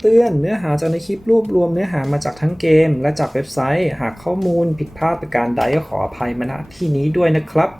เตือนเนื้อหาจากในคลิปรวบรวมเนื้อหามาจากทั้งเกม และจากเว็บไซต์ หากข้อมูลผิดพลาดประการใดก็ขออภัยมาณที่นี้ด้วยนะครับ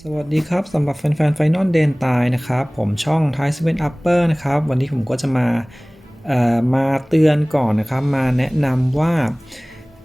สวัสดีครับสำหรับแฟนๆไฟนอลเดนตายนะครับ ผมช่อง t ท i เ e นอัปเปอร์นะครับ วันนี้ผมก็จะมาเอ่อมาเตือนก่อนนะครับ มาแนะนำว่า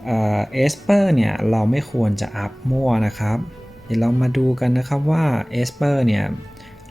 เอสเปอร์เนี่ย เราไม่ควรจะอัพมั่วนะครับ เดี๋ยวเรามาดูกันนะครับว่าเอสเปอร์เนี่ย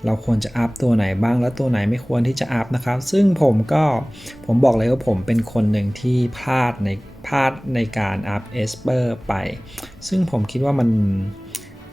เราควรจะอัพตัวไหนบ้างแล้วตัวไหนไม่ควรที่จะอัพนะครับ ซึ่งผมก็ผมบอกเลยว่าผมเป็นคนหนึ่งที่พลาดในพลาดในการอัพเอสเปอร์ไป ซึ่งผมคิดว่ามัน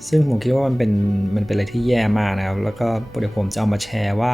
ซึ่งผมคิดว่ามันเป็นมันเป็นอะไรที่แย่มากนะครับ แล้วก็เดี๋ยวผมจะเอามาแชร์ว่า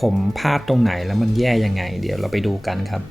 ผมพลาดตรงไหนแล้วมันแย่ยังไง เดี๋ยวเราไปดูกันครับ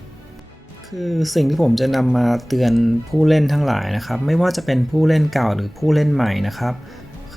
คือสิ่งที่ผมจะนำมาเตือนผู้เล่นทั้งหลายนะครับ ไม่ว่าจะเป็นผู้เล่นเก่าหรือผู้เล่นใหม่นะครับ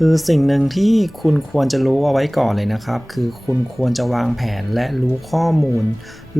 คือสิ่งหนึ่งที่คุณควรจะรู้เอาไว้ก่อนเลยนะครับ คือคุณควรจะวางแผนและรู้ข้อมูล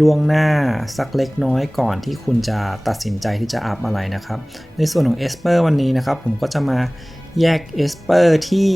ล่วงหน้าสักเล็กน้อยก่อนที่คุณจะตัดสินใจที่จะอัพอะไรนะครับ ในส่วนของเอสเปอร์วันนี้นะครับ ผมก็จะมา แยก e s p e r ที่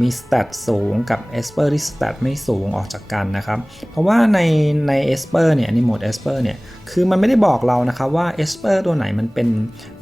มีส t a t สูงกับ e s p e r ที่ส t a t ไม่สูงออกจากกันนะครับ เพราะว่าในใน e s p e r เนี่ยในโหมด e s p e r เนี่ย คือมันไม่ได้บอกเรานะครับว่า e s p e r ตัวไหนมันเป็น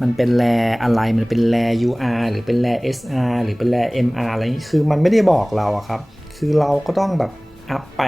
มันเป็นแรอะไร มันเป็นแร UR หรือเป็นแร SR หรือเป็นแร MR อะไรนี้คือมันไม่ได้บอกเราอะครับ คือเราก็ต้องแบบอัพไป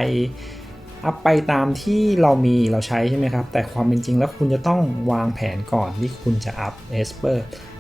อัพไปตามที่เรามีเราใช้ใช่ไหมครับ แต่ความเป็นจริงแล้วคุณจะต้องวางแผนก่อนที่คุณจะอัพ e s p e r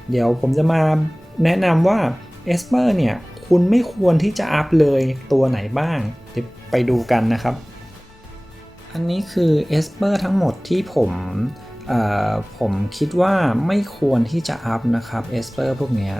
เดี๋ยวผมจะมา แนะนำว่า e s p e r เนี่ยคุณไม่ควรที่จะอัพเลยตัวไหนบ้างเดี๋ยวไปดูกันนะครับ อันนี้คือ e s p e r ทั้งหมดที่ผมผมคิดว่าไม่ควรที่จะอัพนะครับ e s p e r พวกนี้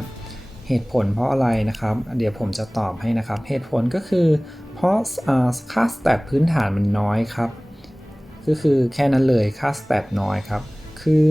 เหตุผลเพราะอะไรนะครับ เดี๋ยวผมจะตอบให้นะครับ เหตุผลก็คือ เพราะค่าสแตทพื้นฐานมันน้อยครับ ก็คือแค่นั้นเลยค่าสแตทน้อยครับ คือ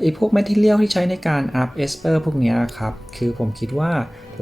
ไอ้พวกแมทเทียลที่ใช้ในการอัพเอสเปอร์พวกนี้ครับ คือผมคิดว่า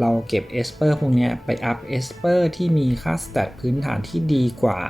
เราเก็บเอสเปอร์พวกนี้ไปอัพเอสเปอร์ที่มีค่าสแตทพื้นฐานที่ดีกว่า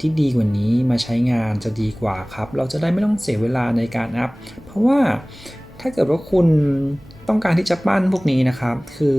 ที่ดีกว่านี้มาใช้งานจะดีกว่าครับ เราจะได้ไม่ต้องเสียเวลาในการอัพ เพราะว่าถ้าเกิดว่าคุณต้องการที่จะปั้นพวกนี้นะครับ คือ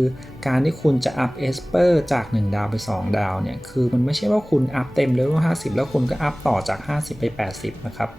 การที่คุณจะอัพเอสเปอร์จาก 1 ดาวไป 2 ดาวเนี่ย คือมันไม่ใช่ว่าคุณอัพเต็มเลเวล50 แล้วคุณก็อัพต่อจาก 50 ไป 80 นะครับ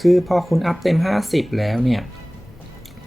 คือพอคุณอัพเต็ม 50 แล้วเนี่ย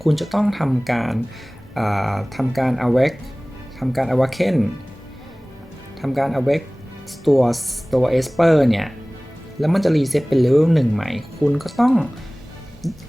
คุณจะต้องทำการทำการ awake ทำการ awaken ทำการ awake ตัวตัวเอสเปอร์เนี่ย แล้วมันจะรีเซ็ตเป็นเลเวล1ใหม่ คุณก็ต้อง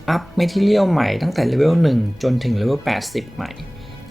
อัพเมทิเรียลใหม่ตั้งแต่เลเวล1จนถึงเลเวล80 ใหม่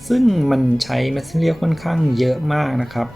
ซึ่งมันใช้เมทิเรียลค่อนข้างเยอะมากนะครับ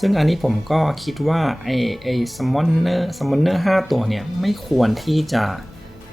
ซึ่งอันนี้ผมก็คิดว่าไอไอซัมอนเนอร์ซัมมอนเนอร์5ตัวเนี่ย ไม่ควรที่จะ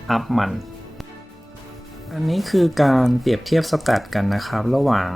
อัพมัน อันนี้คือการเปรียบเทียบสแตทกันนะครับ ระหว่าง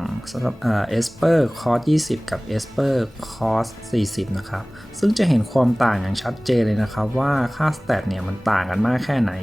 เอสเปอร์คอร์ส20 กับเอสเปอร์คอร์ส40 นะครับ ซึ่งจะเห็นความต่างอย่างชัดเจนเลยนะครับ ว่าค่าสแตทเนี่ยมันต่างกันมากแค่ไหน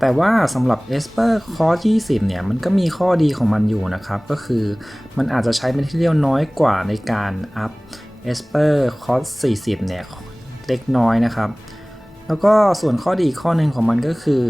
แต่ว่าสำหรับ Esper Cost 20 เนี่ยมันก็มีข้อดีของมันอยู่นะครับ ก็คือมันอาจจะใช้ Material น้อยกว่าในการอัพ Esper Cost 40 เนี่ยเล็กน้อยนะครับ แล้วก็ส่วนข้อดีข้อหนึ่งของมันก็คือ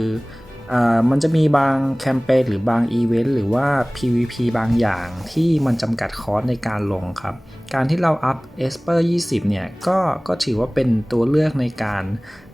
อมันจะมีบางแคมเปญหรือบางอีเวนต์หรือว่า PVP บางอย่างที่มันจำกัดคอสในการลงครับ การที่เราอัพ Esper 20 เนี่ยก็ก็ถือว่าเป็นตัวเลือกในการ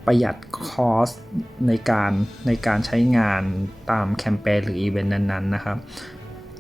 ประหยัดคอสในการในการใช้งานตามแคมเปญหรืออีเวนต์นั้นๆนะครับ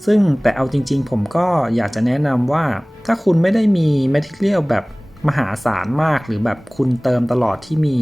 ซึ่งแต่เอาจริงๆ ผมก็อยากจะแนะนำว่าถ้าคุณไม่ได้มีแมทเทียลแบบ มหาศาลมากหรือแบบคุณเติมตลอดที่มี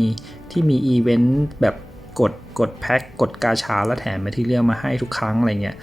ที่มีอีเวนต์แบบกดกดแพ็คกดกาชาแล้วแถมแมทเทียลมาให้ทุกครั้งอะไรเงี้ย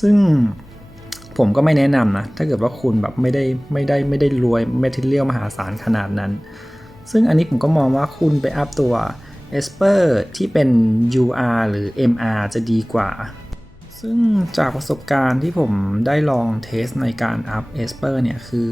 ซึ่งผมก็ไม่แนะนำนะ ถ้าเกิดว่าคุณแบบไม่ได้ไม่ได้ไม่ได้รวยแมทเทียลมหาศาลขนาดนั้น ซึ่งอันนี้ผมก็มองว่าคุณไปอัพตัว e s p e r ที่เป็น UR หรือ MR จะดีกว่า ซึ่งจากประสบการณ์ที่ผมได้ลองเทสในการอัพ e s p e r เนี่ยคือ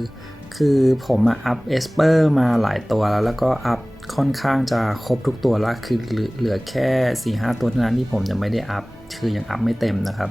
คือผมอะอัพ e s p e r มาหลายตัวแล้ว แล้วก็อัพค่อนข้างจะครบทุกตัวแล้วคือเหลือแค่4-5ตัวเท่านั้นที่ผมยังไม่ได้อัพคือยังอัพไม่เต็มนะครับ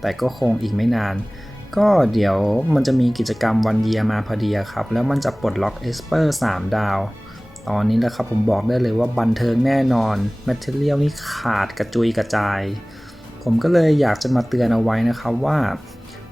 แต่ก็คงอีกไม่นาน ก็เดี๋ยวมันจะมีกิจกรรมวันเยียมาพอดีครับ แล้วมันจะปลดล็อก e s p e r 3ดาว ตอนนี้นะครับผมบอกได้เลยว่าบันเทิงแน่นอน Material นี่ขาดกระจุยกระจาย ผมก็เลยอยากจะมาเตือนเอาไว้นะครับว่า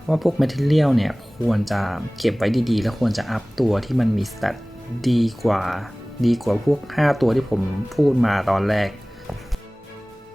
ว่าพวก Material เนี่ยควรจะเก็บไว้ดีๆ แล้วควรจะอัพตัวที่มันมีสเตตดีกว่า ดีกว่าพวก 5 ตัวที่ผมพูดมาตอนแรก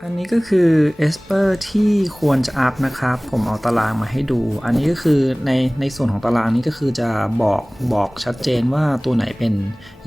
อันนี้ก็คือเอสเปอร์ที่ควรจะอัพนะครับ ผมเอาตารางมาให้ดู อันนี้ก็คือในในส่วนของตารางนี้ก็คือจะบอกบอกชัดเจนว่าตัวไหนเป็น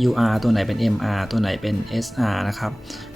UR ตัวไหนเป็น MR ตัวไหนเป็น SR นะครับ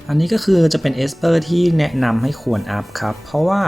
อันนี้ก็คือจะเป็นเอสเปอร์ที่แนะนำให้ควรอัพครับ เพราะว่า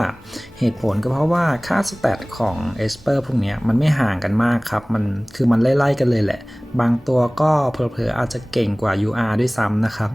เหตุผลก็เพราะว่าค่าสแตทของเอสเปอร์พวกนี้มันไม่ห่างกันมากครับ มันคือมันไล่ๆกันเลยแหละ บางตัวก็เผลอๆอาจจะเก่งกว่า UR ด้วยซ้ำนะครับ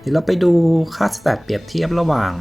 เดี๋ยวเราไปดูค่าสแตทเปรียบเทียบระหว่าง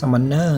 Summoner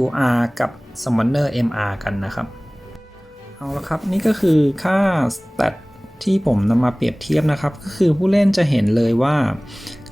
UR กับ Summoner MR กันนะครับ เอาละครับนี่ก็คือค่าสแตทที่ผมนำมาเปรียบเทียบนะครับ ก็คือผู้เล่นจะเห็นเลยว่า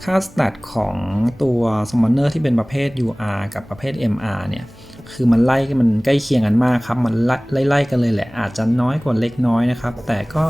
ค่าสแตทของตัว Summoner ที่เป็นประเภท UR กับประเภท MR เนี่ยคือมันไล่มันใกล้เคียงกันมากครับ มันไล่ไล่กันเลยแหละ อาจจะน้อยกว่าเล็กน้อยนะครับ แต่ก็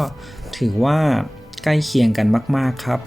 ถือว่าใกล้เคียงกันมาก ๆ ครับ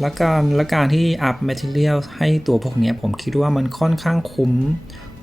และการและการที่อัพ Material ให้ตัวพวกนี้ผมคิดว่ามันค่อนข้างคุ้ม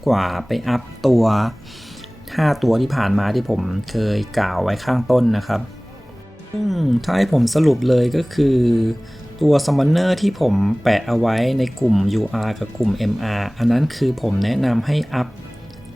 กว่าไปอัพตัว 5 ตัวที่ผ่านมาที่ผมเคยกล่าวไว้ข้างต้นนะครับซึ่งถ้าให้ผมสรุปเลยก็คือ ตัว Summoner ที่ผมแปะเอาไว้ในกลุ่ม UR กับกลุ่ม MR อันนั้นคือผมแนะนำให้อัพ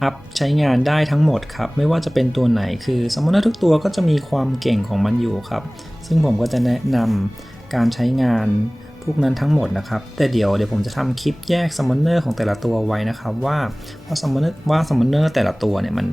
อัพใช้งานได้ทั้งหมดครับ ไม่ว่าจะเป็นตัวไหนคือ Summoner ทุกตัวก็จะมีความเก่งของมันอยู่ครับ ซึ่งผมก็จะแนะนำการใช้งานพวกนั้นทั้งหมดนะครับ แต่เดี๋ยวเดี๋ยวผมจะทำคลิปแยก Summoner ของแต่ละตัวไว้นะครับว่าว่า Summoner ว่า Summoner แต่ละตัวเนี่ยมัน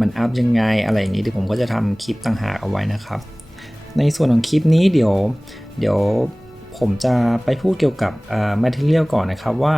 มันอัพยังไงอะไรอย่างนี้เดี๋ยวผมก็จะทำคลิปต่างหากเอาไว้นะครับ ในส่วนของคลิปนี้เดี๋ยว เดี๋ยวผมจะไปพูดเกี่ยวกับเอ่อ material ก่อนนะครับว่า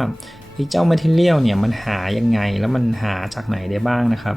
ไอ้เจ้า material เนี่ยมันหายังไงแล้วมันหาจากไหนได้บ้างนะครับ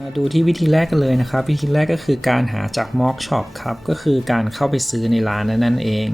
มาดูที่วิธีแรกกันเลยนะครับ วิธีแรกก็คือการหาจาก Mock Shop ครับก็คือการเข้าไปซื้อในร้านนั้นนั่นเอง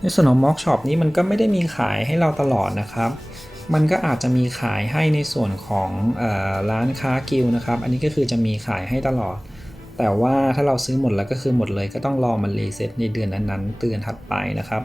ในส่วนของ Mock Shop นี้มันก็ไม่ได้มีขายให้เราตลอดนะครับ มันก็อาจจะมีขายให้ในส่วนของออร้านค้ากิลด์นะครับ อันนี้ก็คือจะมีขายให้ตลอด แต่ว่าถ้าเราซื้อหมดแล้วก็คือหมดเลยก็ต้องรอมันรีเซ็ตในเดือนนั้นๆเตือนถัดไปนะครับ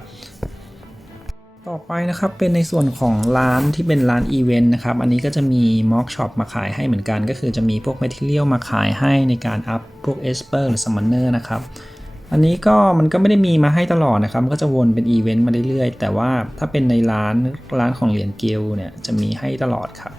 ต่อไปนะครับเป็นในส่วนของร้านที่เป็นร้านอีเวนต์นะครับ อันนี้ก็จะมี Mock Shop มาขายให้เหมือนกัน ก็คือจะมีพวก Material มาขายให้ในการอัพพวก Esper หรือ Summoner นะครับอันนี้ก็มันก็ไม่ได้มีมาให้ตลอดนะครับ มันก็จะวนเป็นอีเวนต์มาเรื่อยๆ แต่ว่าถ้าเป็นในร้านร้านของเหรียญเกลเนี่ยจะมีให้ตลอดครับ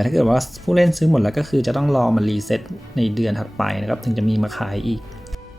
แต่ถ้าเกิดว่าผู้เล่นซื้อหมดแล้วก็คือจะต้องรอมันรีเซ็ตในเดือนถัดไปนะครับถึงจะมีมาขายอีก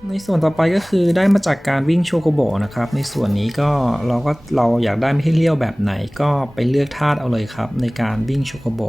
ในส่วนต่อไปก็คือได้มาจากการวิ่งโชโกโบนะครับ ในส่วนนี้ก็เราก็เราอยากได้ไม่ให้เลี้ยวแบบไหนก็ไปเลือกธาตุเอาเลยครับ ในการวิ่งโชโกโบ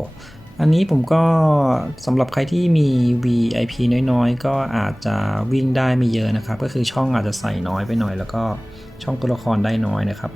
อันนี้ผมก็สำหรับใครที่มี VIP น้อยๆ ก็อาจจะวิ่งได้ไม่เยอะนะครับ ก็คือช่องอาจจะใส่น้อยไปหน่อย แล้วก็ช่องตัวละครได้น้อยนะครับ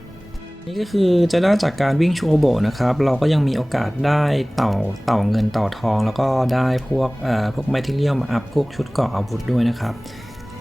นี่ก็คือจะได้จากการวิ่งโชโบนะครับ เราก็ยังมีโอกาสได้เต่าเต่าเงินเต่าทอง แล้วก็ได้พวกเอ่อพวกแมทเทียลมาอัพพวกชุดเกราะอาวุธด้วยนะครับ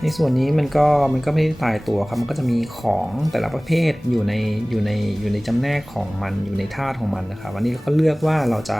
ในส่วนนี้มันก็มันก็ไม่ได้ตายตัวครับ มันก็จะมีของแต่ละประเภทอยู่ในอยู่ในอยู่ในจำแนกของมันอยู่ในธาตุของมันนะครับ วันนี้เราก็เลือกว่าเราจะ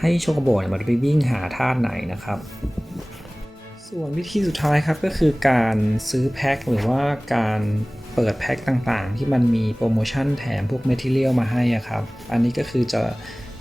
ให้โชโกโบเนี่ยมันไปวิ่งหาธาตุไหนนะครับ ส่วนวิธีสุดท้ายครับก็คือการซื้อแพ็คหรือว่าการ เปิดแพ็คต่างๆ ที่มันมีโปรโมชั่นแถมพวกเมทิเลียลมาให้อะครับ อันนี้ก็คือจะ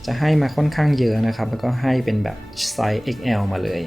จะให้มาค่อนข้างเยอะนะครับ แล้วก็ให้เป็นแบบไซส์ XL มาเลย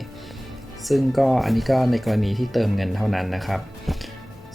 ซึ่งก็อันนี้ก็ในกรณีที่เติมเงินเท่านั้นนะครับ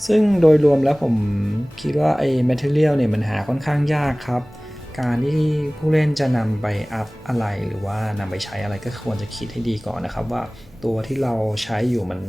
ซึ่งโดยรวมแล้วผมคิดว่าไอ้ Material เนี่ยมันหาค่อนข้างยากครับ การที่ผู้เล่นจะนำไปอัพอะไรหรือว่านำไปใช้อะไรก็ควรจะคิดให้ดีก่อนนะครับ ว่าตัวที่เราใช้อยู่มัน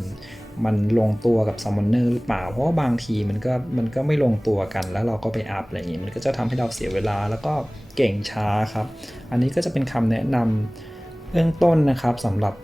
มันลงตัวกับ Summoner หรือเปล่า เพราะว่าบางทีมันก็มันก็ไม่ลงตัวกัน แล้วเราก็ไปอัพอะไรอย่างนี้มันก็จะทำให้เราเสียเวลาแล้วก็เก่งช้าครับ อันนี้ก็จะเป็นคำแนะนำเบื้องต้นนะครับสำหรับ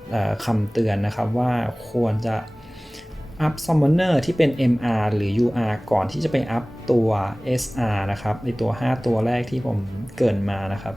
คำเตือนนะครับว่าควรจะ อัพ Summoner ที่เป็น MR หรือ UR ก่อนที่จะไปอัพตัว SR นะครับในตัว 5 ตัวแรกที่ผมเกินมานะครับ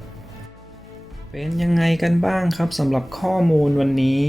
เป็นยังไงกันบ้างครับสำหรับข้อมูลวันนี้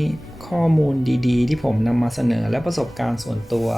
ข้อมูลดีๆ ที่ผมนำมาเสนอและประสบการณ์ส่วนตัว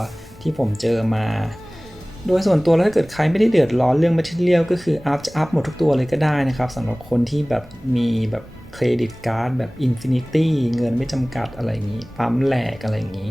ที่ผมเจอมา โดยส่วนตัวแล้วถ้าเกิดใครไม่ได้เดือดร้อนเรื่อง Material ก็คืออัพจะอัพหมดทุกตัวเลยก็ได้นะครับสำหรับคนที่แบบมีแบบเครดิตการ์ดแบบ Infinity เงินไม่จำกัดอะไรอย่างนี้ ปั๊มแหลกอะไรอย่างนี้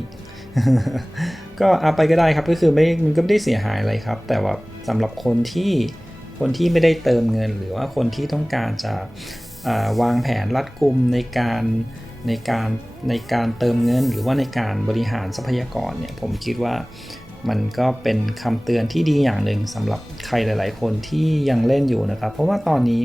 ก็อัพไปก็ได้ครับก็คือไม่มันก็ไม่ได้เสียหายอะไรครับ แต่ว่าสำหรับคนที่คนที่ไม่ได้เติมเงิน หรือว่าคนที่ต้องการจะวางแผนรัดกุมในการในการในการเติมเงิน หรือว่าในการบริหารทรัพยากรเนี่ยผมคิดว่ามันก็เป็นคำเตือนที่ดีอย่างหนึ่งสำหรับใครหลาย ๆ คนที่ยังเล่นอยู่นะครับ เพราะว่าตอนนี้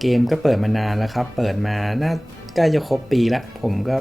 เกมก็เปิดมานานแล้วครับ เปิดมาน่าใกล้จะครบปีแล้วผมก็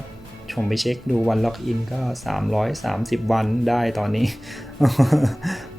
ชมไปเช็คดูวันล็อกอินก็ 330 วันได้ตอนนี้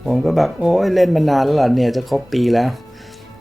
ผมก็แบบโอ้ยเล่นมานานแล้วล่ะเนี่ยจะครบปีแล้ว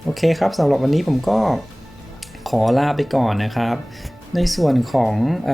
โอเคครับสำหรับวันนี้ผมก็ขอลาไปก่อนนะครับ ในส่วนของอ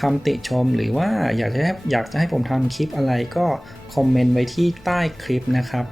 คำติชมหรือว่าอยากจะให้อยากจะให้ผมทำคลิปอะไรก็คอมเมนต์ไว้ที่ใต้คลิปนะครับ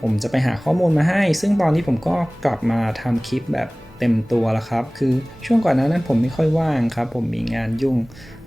ผมจะไปหาข้อมูลมาให้ ซึ่งตอนนี้ผมก็กลับมาทำคลิปแบบเต็มตัวแล้วครับ คือช่วงก่อนหนานั้นผมไม่ค่อยว่างครับ ผมมีงานยุ่ง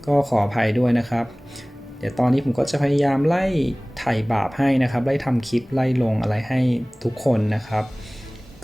ก็ขออภัยด้วยนะครับ เดี๋ยวตอนนี้ผมก็จะพยายามไล่ไถ่บาปให้นะครับ ไล่ทำคลิปไล่ลงอะไรให้ทุกคนนะครับ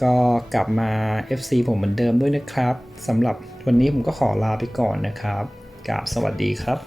ก็กลับมา FC ผมเหมือนเดิมด้วยนะครับสำหรับวันนี้ผมก็ขอลาไปก่อนนะครับกราบสวัสดีครับ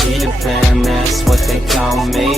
Peter Pan, that's what they call me.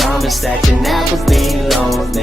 Promise that you never be lonely.